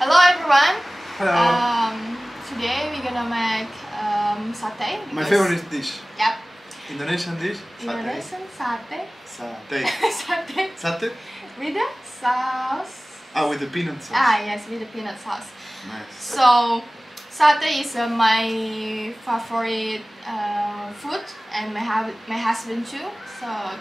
Hello everyone. Hello. Um, today we're gonna make um, satay. My favorite dish. Yep. Indonesian dish. Satay. Indonesian satay. Satay. satay Satay? with the sauce. Ah, with the peanut sauce. Ah yes, with the peanut sauce. Nice. So satay is uh, my favorite uh, food, and my my husband too. So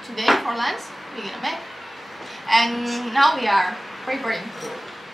today for lunch we're gonna make, and now we are preparing.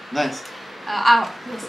Nice. Uh, oh yes,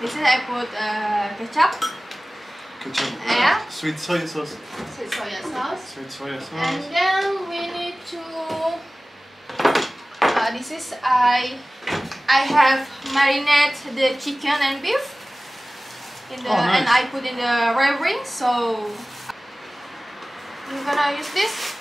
this is I put uh, ketchup, Ketchup. Yeah. Sweet soy sauce. sweet soya sauce, Sweet soy sauce. and then we need to. Uh, this is I I have marinate the chicken and beef in the Oh, nice. and I put in the red ring so I'm gonna use this.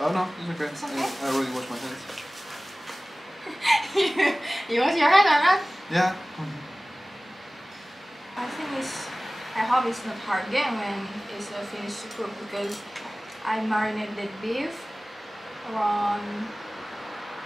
Oh no, it's okay. It's okay? I, I already washed my hands. you wash your hand or not? Yeah. I think it's. I hope it's not hard again when it's uh, finished to cook because I marinated the beef around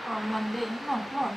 around one day. No, more.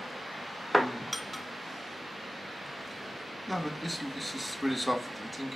No, but this, this is pretty soft, I think.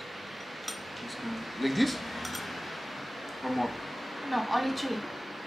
It's good. Like this? Or more? No, only three.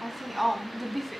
I think. Oh, the beef.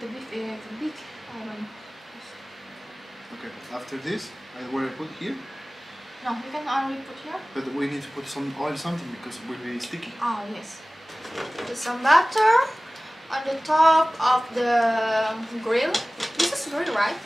The beef is big. I don't. Okay. After this, I I put here, No, we can only put here. but we need to put some oil something because it will be sticky. Oh yes. Put some butter on the top of the grill. This is grill, right?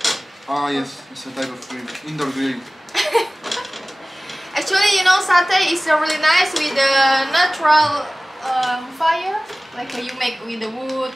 Ah yes, it's a type of grill. Indoor grill. Actually, you know, satay is uh, really nice with the natural um, fire, like uh, you make with the wood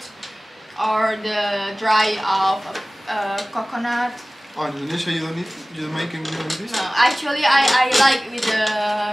or the dry of uh, coconut. Oh, in Indonesia you don't need, you don't make any like this? No, actually, I, I like with the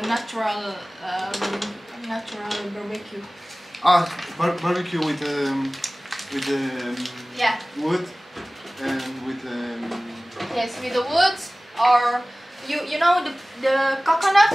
natural um, natural barbecue. Ah, bar- barbecue with um, with um, Yeah. wood and with um, Yes, with the wood or you you know the the coconut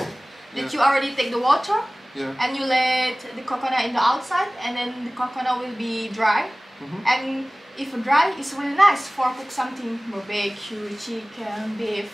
that Yeah. you already take the water yeah. and you let the coconut in the outside and then the coconut will be dry. Mhm. And if dry, it's really nice for cook something barbecue, chicken, beef.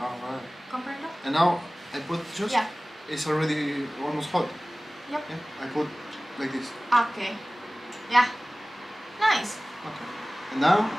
Alright. Comprendo? And now I put just. Yeah. It's already almost hot. Yep. Yeah. I put like this. Okay. Yeah. Nice. Okay. And now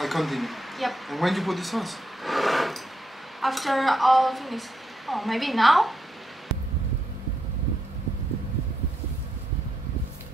I continue. Yep. And when you put the sauce? After all finished. Oh, maybe now?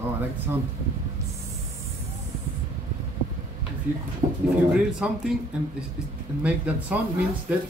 Oh, I like the sound. If you if you grill something and it's- it's- and make that sound means that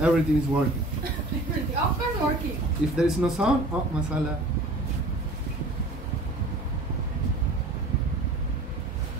everything is working. of course working. If there is no sound, oh masala.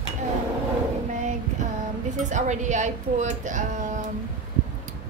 Uh, we make um, this is already I put um,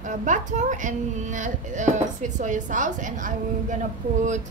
uh, butter and uh, uh, sweet soy sauce and I will gonna put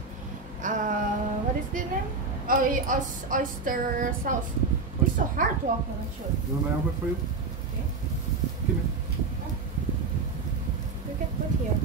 uh, what is the name? Oh, oys- oyster sauce. It's so hard to open actually. You want my oven for you? Okay. Give me. You can put here.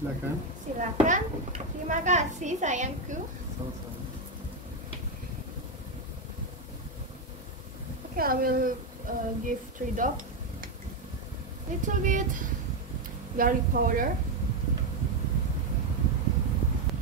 Silakan. Silakan. Terima kasih sayangku. Sama-sama. Okay, I will uh, give three drop. Little bit garlic powder.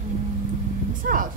And salt.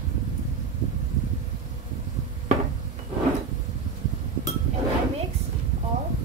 And I mix all.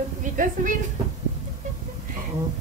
Look, because we Uh-oh.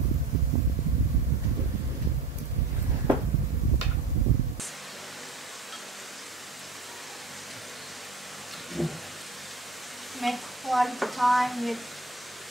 make quality time with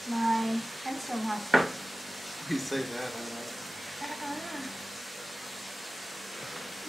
my handsome husband. You say that. Uh-uh.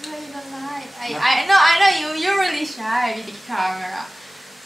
No, you don't like. I, I know, I know you. You're really shy with the camera.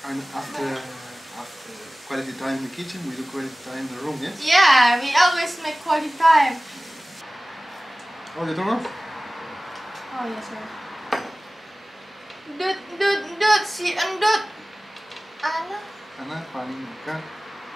And after after quality time in the kitchen, we do quality time in the room, yes? Yeah, we always make quality time. Oh, you turn off? Oh yes, sir. Dut, dut, dut, si endut. Anak, Karena paling dekat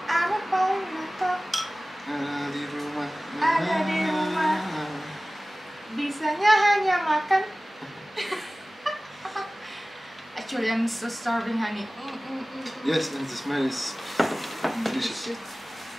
anak paling ada di rumah. Ada di rumah. Bisanya hanya makan. Actually, I'm so starving, honey. Yes, and the smell is delicious.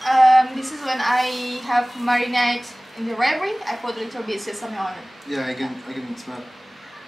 Um, this is when I have marinade in the ravioli. I put a little bit sesame on it. Yeah, I can I can smell.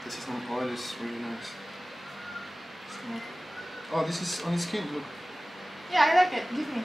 This is some oil is really nice. Smell. Oh, this is on the skin. Look. Yeah, I like it. Give me.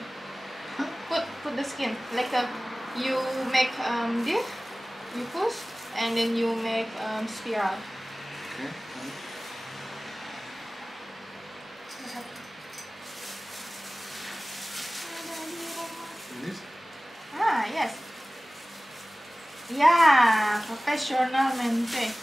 Put put the skin like a you make um this, you push, and then you make um spiral. Okay. And this? Ah yes. Yeah, professionalmente.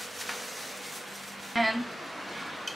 And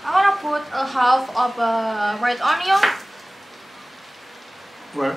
I wanna put a half of a red onion. Where?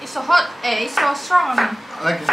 It's so hot. Eh, it's so strong. on. I like it.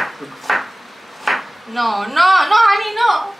No, no, no, honey, no.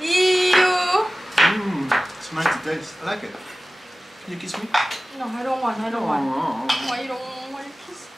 Ew. Mmm, it's nice to taste. I like it. Can you kiss me? No, I don't want. I don't want. Oh, Why you don't want to kiss?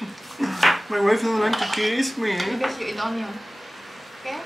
my wife doesn't like to kiss me. Because you eat onion. Okay.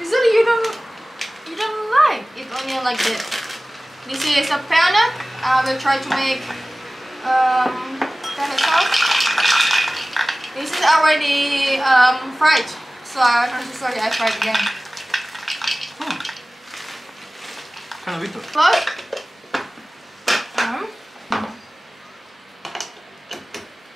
Usually you don't you don't like eat onion like this. This is a penne. I will try to make um penne sauce. This is already um fried. So I'm so sorry I fried again. Kind of bitter. First, um,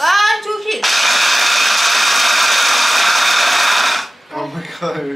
one, two, three. Oh To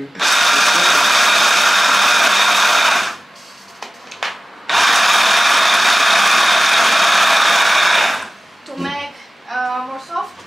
make uh, more soft.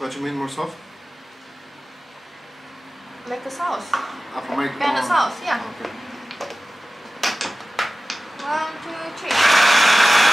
What you mean more soft? Like a sauce. Ah, for make Penne oh. sauce, yeah. Okay. One, two, three.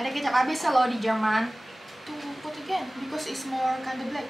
Ada kecap habis loh di Jerman. To put again because it's more kind of black.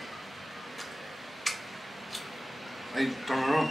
I turn around.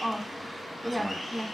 Oh, That's yeah, fine. yeah.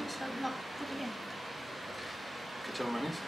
It's not, no, put again. Kecap manis.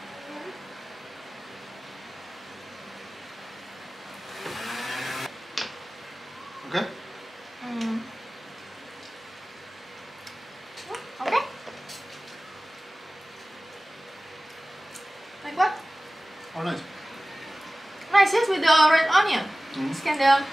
Okay? Hmm. Like what? Oh, nice. Nice, yes, with the red onion. Mm. It's kind of.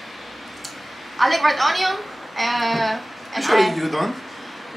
I like red onion. Uh, and Actually, I- you don't?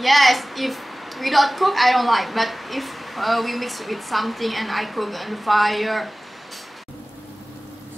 Yes, if we don't cook, I don't like. But if uh, we mix with something and I cook on the fire.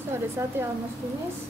So the satay almost finished.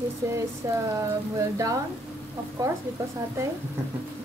This is um, well done, of course, because satay.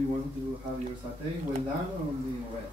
you want to have your satay? Well done or only wet?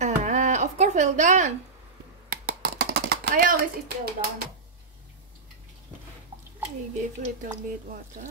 Ah, of course, well done. I always eat well done. We give little bit water.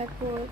I put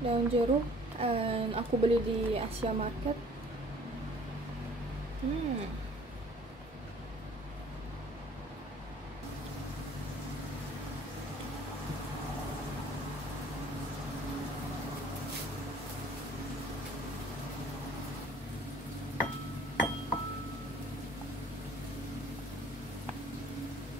daun jeruk and aku beli di Asia Market. Hmm.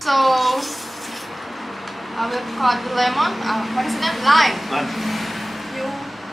So I will cut the lemon. Uh, what is it? name? Lime. Lime. You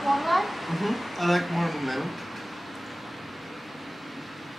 want lime? Mm-hmm. I like more lemon.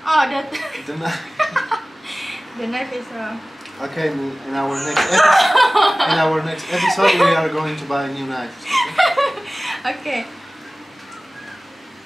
Oh, that the knife. the knife is uh. okay, in, our next episode, in our next episode, we are going to buy a new knives. Okay.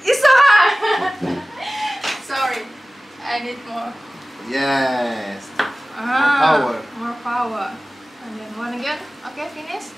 It's so hard. Sorry, I need more. Yes ah, more power. More power. And then one again. Okay, finish.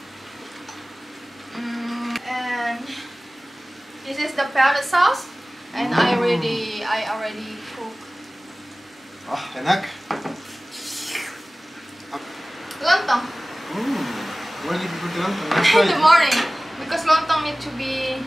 Mm, and this is the pellet sauce. And mm. I already, I already cook. Ah, enak. Lontong. Mm. Why did you put the lontong? In the morning. Because lontong need to be...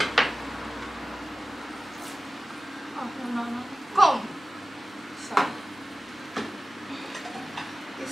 Oh, no, no, no.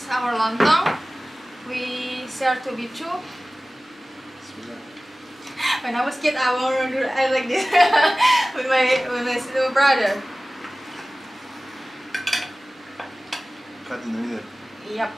Is our lontong we serve to be two. When I was kid I want to do I like this with my with my little brother. Cut in the middle. yep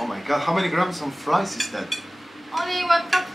Oh my god, how many grams of fries is that? only one cup.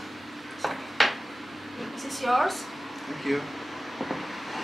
This is yours. Thank you.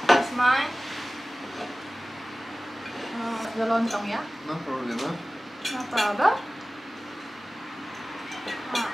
that's mine the lontong yeah No problem, huh? No problem. Ah.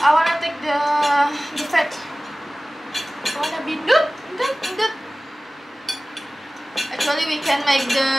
I wanna take the the fat. I Wanna be dut dut dut. Actually, we can make the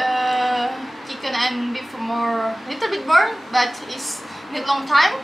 uh, chicken and beef more little bit more, but it's need long time,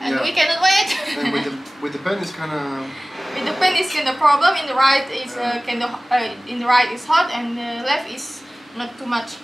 and Yeah. we cannot wait. And with the with the pen it's kinda With the pen is kind of problem. In the right is uh, kind of uh, in the right is hot, and the left is not too much.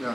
yeah.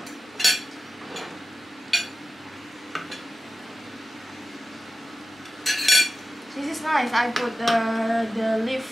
This is nice. I put the the leaf.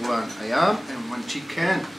One ayam and one chicken.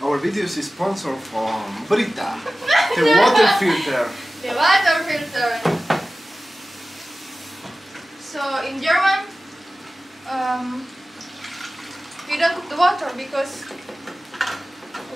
Our videos is sponsored from Brita, the water filter. The water filter. So in German, um, we don't cook the water because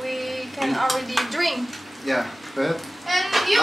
we can mm. already drink. Yeah, but And you,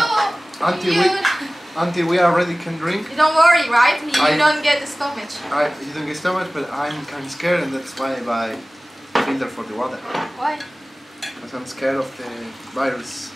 until you, we until we already can drink, you don't worry, right? You I- don't get the stomach. I you don't get stomach, but I'm kind of scared, and that's why I buy filter for the water. Why? Because I'm scared of the virus,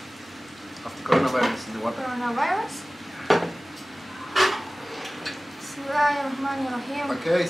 of the coronavirus in the water. Coronavirus. Okay,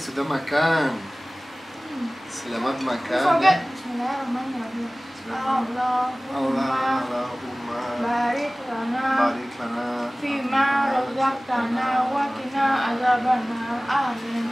sudah makan. Selamat Don't makan. forget. ya. Bismillahirrahmanirrahim. Allah, Allahumma barik lana barik lana fima razaqtana wa qina azabannar. Amin.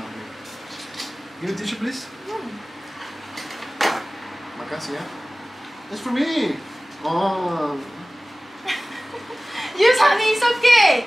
Give me tissue, please. Hmm. Makasih ya. It's for me. Oh, Yes, honey, it's okay.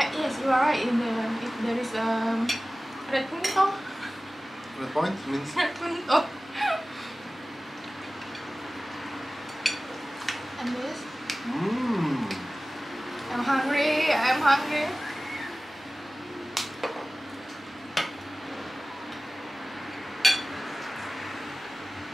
Oh, yes, you are right. In the if there is um red punto, the point means red punto. And this, mmm. I'm hungry. I'm hungry.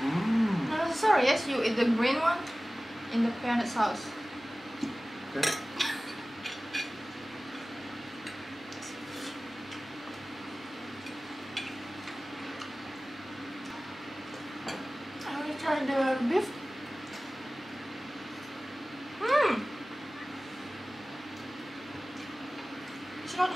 Mmm. No, no, sorry. Yes, you eat the green one in the parents' house. Okay. I will try the beef. Hmm. It's not.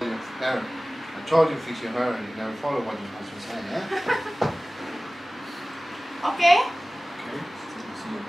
Your hair. I told you to fix your hair and you never follow what your husband said, yeah? Okay. Okay. So you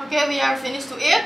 see. Okay, we are finished to eat.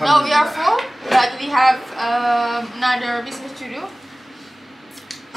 Now we are full, but we have um, another business to do.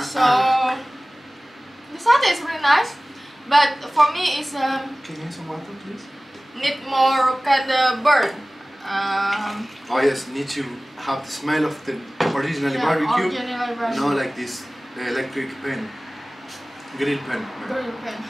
So the satay is really nice, but for me it's um, Can you have some water, please? need more kind of burn. Um, Oh yes, need to have the smell of the original yeah, barbecue. original version. No, like this, the electric pen, grill pen. Grill pan.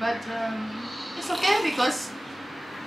But um, it's okay because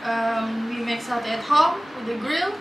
um, we make satay at home with the grill.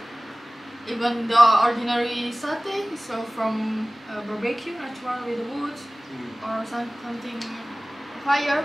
Even the ordinary satay so from uh, barbecue, natural with the wood Mm, or some, something fire.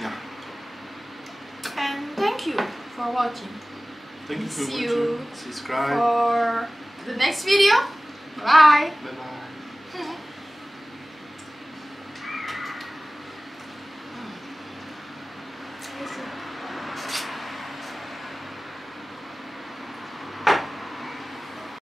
yeah. And thank you for watching. Thank you for See watching. you Subscribe. For the next video. Bye. Bye bye.